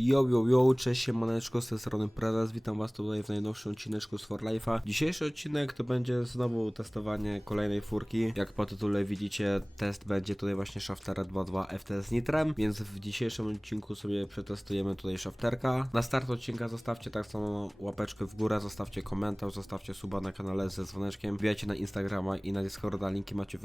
Yo, yo, yo, cześć, siemaneczko, z tej strony Prezes, witam was tutaj w najnowszym odcineczku z For Life'a. Dzisiejszy odcinek to będzie znowu testowanie kolejnej furki. Jak po tytule widzicie, test będzie tutaj właśnie Shaftera 2.2 FT z Nitrem, więc w dzisiejszym odcinku sobie przetestujemy tutaj Shafterka. Na start odcinka zostawcie tak samo łapeczkę w górę, zostawcie komentarz, zostawcie suba na kanale ze dzwoneczkiem, wbijajcie na Instagrama i na Discorda, linki macie w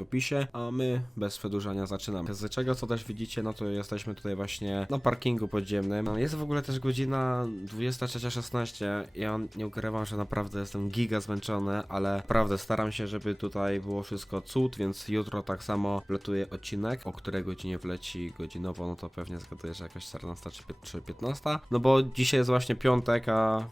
opisie, a my bez przedłużania zaczynamy. Z czego co też widzicie, no to jesteśmy tutaj właśnie na parkingu podziemnym. Jest w ogóle też godzina 23.16. Ja nie ukrywam, że naprawdę jestem giga zmęczony, ale naprawdę staram się, żeby tutaj było wszystko cud, więc jutro tak samo wletuje odcinek. O której godzinie wleci godzinowo, no to pewnie zgaduję, że jakaś 14 czy pię- czy 15. No bo dzisiaj jest właśnie piątek, a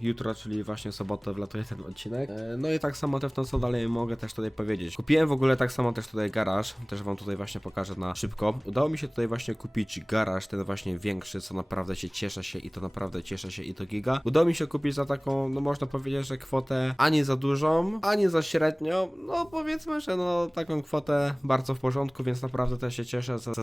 jutro, czyli właśnie sobotę wlatuje ten odcinek. E, No i tak samo też no co dalej mogę też tutaj powiedzieć. Kupiłem w ogóle tak samo też tutaj garaż, też wam tutaj właśnie pokażę na szybko. Udało mi się tutaj właśnie kupić garaż, ten właśnie większy, co naprawdę się cieszę się i to naprawdę cieszę się i to giga. Udało mi się kupić za taką, no można powiedzieć, że kwotę ani za dużą, ani za średnią, no powiedzmy, że no taką kwotę bardzo w porządku, więc naprawdę też się cieszę ze, ze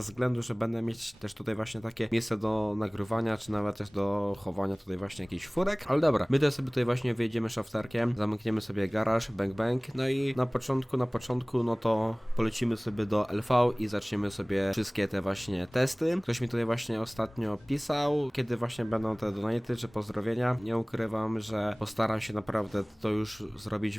względu, że będę mieć też tutaj właśnie takie miejsce do nagrywania, czy nawet też do chowania tutaj właśnie jakichś furek. Ale dobra, my też sobie tutaj właśnie wyjedziemy szaftarkiem, zamkniemy sobie garaż, bang bang, no i na początku, na początku, no to polecimy sobie do LV i zaczniemy sobie wszystkie te właśnie testy. Ktoś mi tutaj właśnie ostatnio pisał, kiedy właśnie będą te donaty czy pozdrowienia. Nie ukrywam, że postaram się naprawdę to już zrobić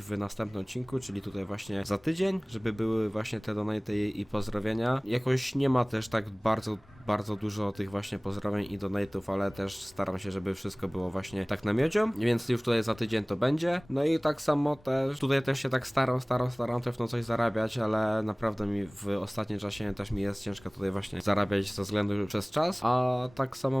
w następnym odcinku, czyli tutaj właśnie za tydzień, żeby były właśnie te donaty i pozdrowienia. Jakoś nie ma też tak bardzo bardzo dużo tych właśnie pozdrowień i donate'ów, ale też staram się, żeby wszystko było właśnie tak na miodzie, więc już tutaj za tydzień to będzie. No i tak samo też, tutaj też się tak staram, staram, staram też no coś zarabiać, ale naprawdę mi w ostatnim czasie też mi jest ciężko tutaj właśnie zarabiać ze względu przez czas, a tak samo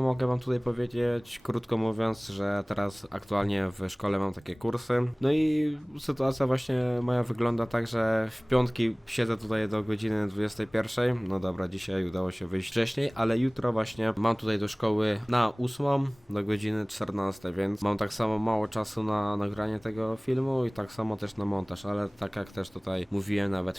mogę wam tutaj powiedzieć, krótko mówiąc, że teraz aktualnie w szkole mam takie kursy, no i sytuacja właśnie moja wygląda tak, że w piątki siedzę tutaj do godziny 21, no dobra, dzisiaj udało się wyjść wcześniej, ale jutro właśnie mam tutaj do szkoły na 8 do godziny 14, więc mam tak samo mało czasu na nagranie tego filmu i tak samo też na montaż, ale tak jak też tutaj mówiłem nawet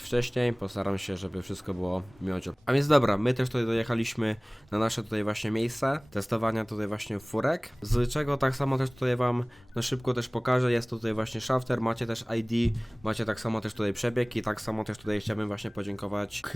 wcześniej, postaram się, żeby wszystko było miodzio. A więc dobra, my też tutaj dojechaliśmy na nasze tutaj właśnie miejsce testowania tutaj właśnie furek, z czego tak samo też tutaj wam na szybko też pokażę, jest tutaj właśnie shafter, macie też ID, macie tak samo też tutaj przebieg i tak samo też tutaj chciałbym właśnie podziękować K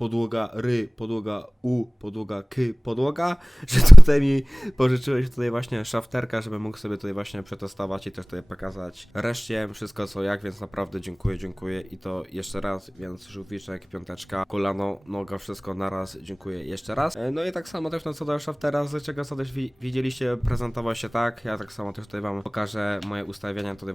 podłoga ry, podłoga u, podłoga k, podłoga, że tutaj mi pożyczyłeś tutaj właśnie szafterka, żeby mógł sobie tutaj właśnie przetestować i też tutaj pokazać reszcie. Wszystko co jak, więc naprawdę dziękuję, dziękuję. I to jeszcze raz, więc żółwiczek, piąteczka, kolano, noga, wszystko naraz, dziękuję jeszcze raz. E, No i tak samo też no co do szaftera, z czego co też wi widzieliście, prezentował się tak, ja tak samo też tutaj wam pokażę moje ustawienia tutaj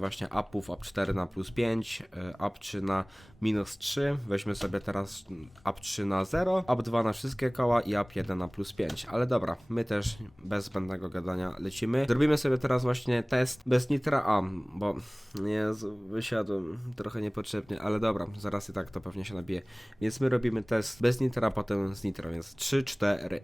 właśnie upów, up 4 na plus 5, e, up 3 na minus 3, weźmy sobie teraz mm, up 3 na 0, up 2 na wszystkie koła i up 1 na plus 5, ale dobra, my też bez zbędnego gadania lecimy. Zrobimy sobie teraz właśnie test bez nitra, a, bo nie, wysiadłem trochę niepotrzebnie, ale dobra, zaraz i tak to pewnie się nabije, więc my robimy test bez nitra, potem z nitra, więc 3, 4.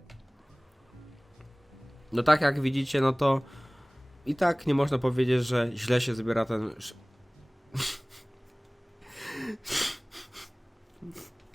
No tak jak widzicie, no to i tak nie można powiedzieć, że źle się zbiera ten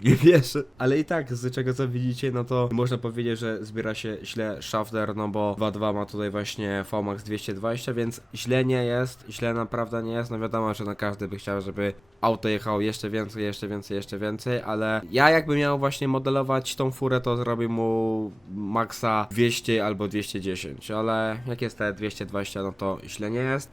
Nie wierzę. Ale i tak, z czego co widzicie, no to można powiedzieć, że zbiera się źle shafter, no bo 2.2 ma tutaj właśnie VMAX 220, więc źle nie jest, źle naprawdę nie jest. No wiadomo, że na każdy by chciał, żeby auto jechało jeszcze więcej, jeszcze więcej, jeszcze więcej, ale ja jakby miał właśnie modelować tą furę, to zrobię mu maxa 200 albo 210, ale jak jest te 220, no to źle nie jest.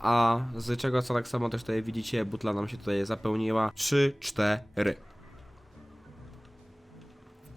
A z czego co tak samo też tutaj widzicie, butla nam się tutaj zapełniła. 3, 4.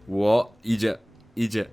Ło, idzie, idzie.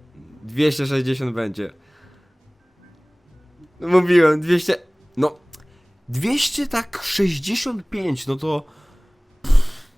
260 będzie. Mówiłem, 200. No, 200 tak 65, no to. Pff,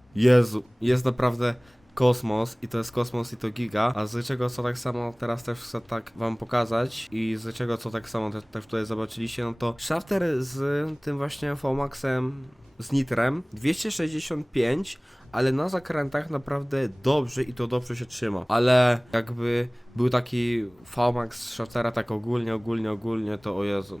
Jezu, jest naprawdę kosmos i to jest kosmos i to giga. A z czego co tak samo teraz też chcę tak wam pokazać i z czego co tak samo też, też tutaj zobaczyliście, no to shafter z tym właśnie VMAXem z nitrem 265 ale na zakrętach naprawdę dobrze i to dobrze się trzyma. Ale jakby był taki VMAX Shaftera tak ogólnie, ogólnie, ogólnie, to o Jezu,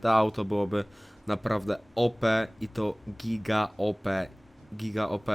to auto byłoby naprawdę OP i to giga OP, giga OP.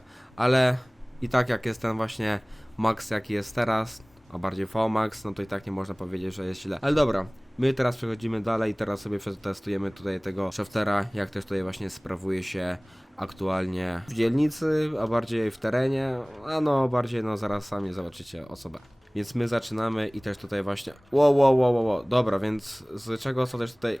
Ale i tak jak jest ten właśnie Max jaki jest teraz, a bardziej VMAX, no to i tak nie można powiedzieć, że jest źle. Ale dobra, My teraz przechodzimy dalej, teraz sobie przetestujemy tutaj tego shaftera, jak też tutaj właśnie sprawuje się aktualnie w dzielnicy, a bardziej w terenie, a no bardziej no zaraz sami zobaczycie osobę. Więc my zaczynamy i też tutaj właśnie. Wow, wow, wow, wow, wow. Dobra, więc z czego co też tutaj.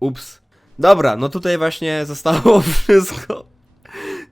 Ups. Dobra, no tutaj właśnie zostało wszystko.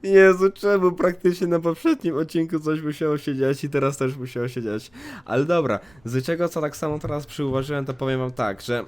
Jezu, czemu praktycznie na poprzednim odcinku coś musiało się dziać i teraz też musiało się dziać. Ale dobra, z czego co tak samo teraz przyuważyłem, to powiem wam tak, że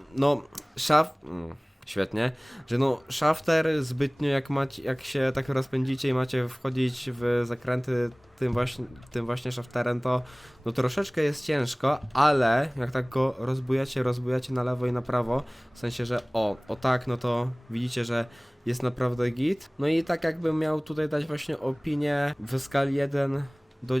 no szaf... Mm, świetnie, że no shafter zbytnio jak macie, jak się tak rozpędzicie i macie wchodzić w zakręty tym właśnie, tym właśnie shafterem, to no troszeczkę jest ciężko, ale jak tak go rozbujacie, rozbujacie na lewo i na prawo, w sensie, że o, o tak, no to widzicie, że jest naprawdę git. No i tak jakbym miał tutaj dać właśnie opinię w skali 1 do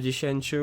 10,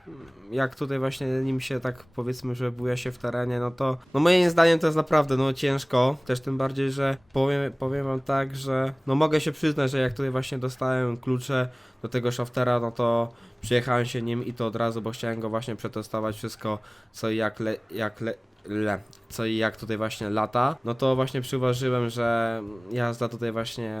jak tutaj właśnie nim się tak powiedzmy, że buja się w terenie, no to no moim zdaniem to jest naprawdę no ciężko, też tym bardziej, że powiem, powiem wam tak, że no mogę się przyznać, że jak tutaj właśnie dostałem klucze do tego shaftera, no to przyjechałem się nim i to od razu, bo chciałem go właśnie przetestować wszystko, co i jak le, jak le, le, co i jak tutaj właśnie lata, no to właśnie przyuważyłem, że jazda tutaj właśnie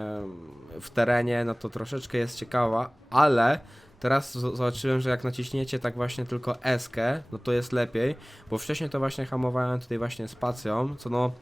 w terenie, no to troszeczkę jest ciekawa, ale teraz zobaczyłem, że jak naciśniecie tak właśnie tylko eskę, no to jest lepiej, bo wcześniej to właśnie hamowałem tutaj właśnie spacją, co no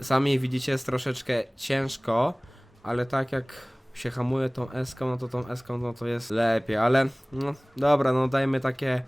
sami widzicie jest troszeczkę ciężko, ale tak jak się hamuje tą eską, no to tą eską no to jest lepiej, ale no dobra, no dajmy takie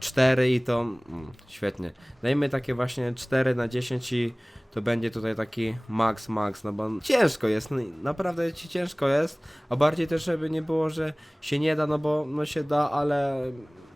4 i to mm, świetnie. Dajmy takie właśnie 4 na 10 i to będzie tutaj taki max max, no bo ciężko jest, no, naprawdę ci ciężko jest, a bardziej też żeby nie było, że się nie da, no bo no się da, ale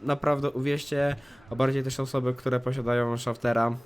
naprawdę uwierzcie, a bardziej też osoby, które posiadają shaftera,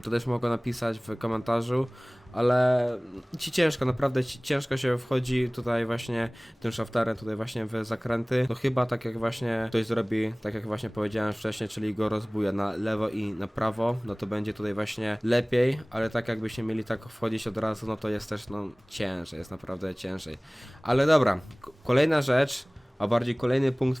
to też mogą napisać w komentarzu, ale ci ciężko, naprawdę ci ciężko się wchodzi tutaj właśnie tym shafterem, tutaj właśnie w zakręty. No chyba tak jak właśnie ktoś zrobi, tak jak właśnie powiedziałem wcześniej, czyli go rozbuje na lewo i na prawo, no to będzie tutaj właśnie lepiej, ale tak jakbyście mieli tak wchodzić od razu, no to jest też no ciężej, jest naprawdę ciężej. Ale dobra, kolejna rzecz, a bardziej kolejny punkt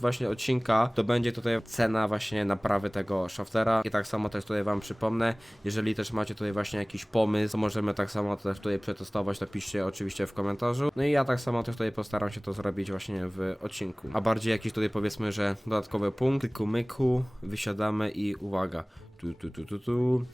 właśnie odcinka to będzie tutaj cena właśnie naprawy tego shaftera i tak samo też tutaj wam przypomnę, jeżeli też macie tutaj właśnie jakiś pomysł, to możemy tak samo też tutaj przetestować, to piszcie oczywiście w komentarzu. No i ja tak samo też tutaj postaram się to zrobić właśnie w odcinku. A bardziej jakiś tutaj powiedzmy, że dodatkowy punkt, tyku myku, wysiadamy i uwaga, tu tu tu tu tu.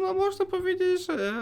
No można powiedzieć, że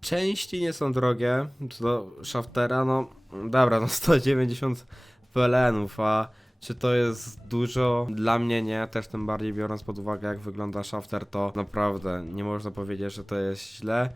części nie są drogie, co do shaftera, no dobra, no 190 pelenów, a czy to jest dużo? Dla mnie nie, też tym bardziej biorąc pod uwagę jak wygląda shafter, to naprawdę nie można powiedzieć, że to jest źle.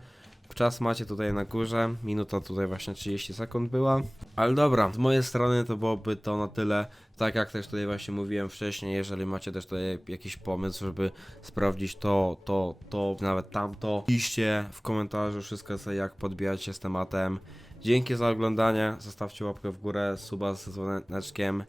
Czas macie tutaj na górze, minuta tutaj właśnie 30 sekund była. Ale dobra, z mojej strony to byłoby to na tyle. Tak jak też tutaj właśnie mówiłem wcześniej, jeżeli macie też tutaj jakiś pomysł, żeby sprawdzić to, to, to, nawet tamto, piszcie w komentarzu wszystko co jak podbijacie z tematem. Dzięki za oglądanie, zostawcie łapkę w górę, suba z dzwoneczkiem,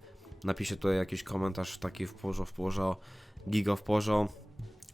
napiszcie tutaj jakiś komentarz taki w porzo, w porzo, giga w porzo.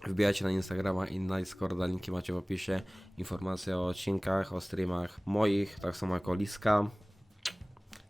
Wbijajcie na Instagrama i na Discorda, linki macie w opisie. Informacje o odcinkach, o streamach moich, tak samo jak o Liska.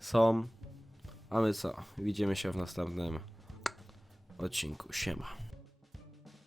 Są. A my co? Widzimy się w następnym odcinku. Siema.